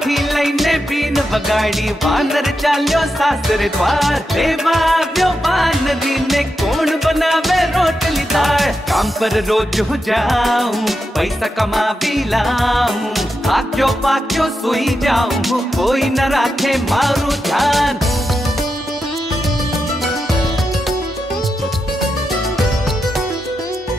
अखी लाइने बीन बगाड़ी बानर चालियो सासरे द्वार। ले बाव्यो बान दीने कोण बनावे रोटली दार। काम पर रोज हो जाऊँ, पैसा कमा भी लाऊं। आक्यो पाक्यो सोई जाऊँ, कोई न राखे मारू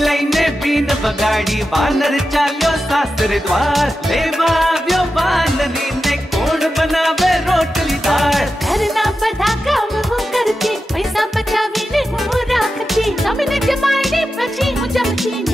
લઈને બીન વગાડી વાનર ચાલ્યો સાસરે દ્વાર લેવા આવ્યો વાનરીને કોણ બનાવે રોટલી દાળ ઘરના બધા કામ હું કરતી પૈસા બચાવીને હું રાખતી તમને જમાડી પછી હું જમતી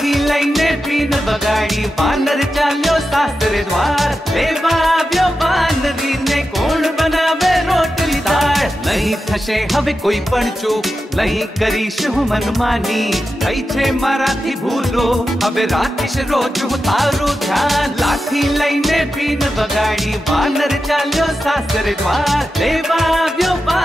લાઠી લઈને બીન વગાડી વાનર ચાલ્યો સાસરે દ્વાર લેવા આવ્યો વાનરીને કોણ બનાવે રોટલી દાળ નહીં થશે હવે કોઈ પણ ચૂક નહીં કરીશ હું મનમાની થઈ છે મારાથી ભૂલો હવે રાખીશ રોજ હું તારું ધ્યાન લાઠી લઈને બીન વગાડી વાનર ચાલ્યો સાસરે દ્વાર લેવા આવ્યો વાનરીને કોણ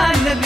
બનાવે રોટલી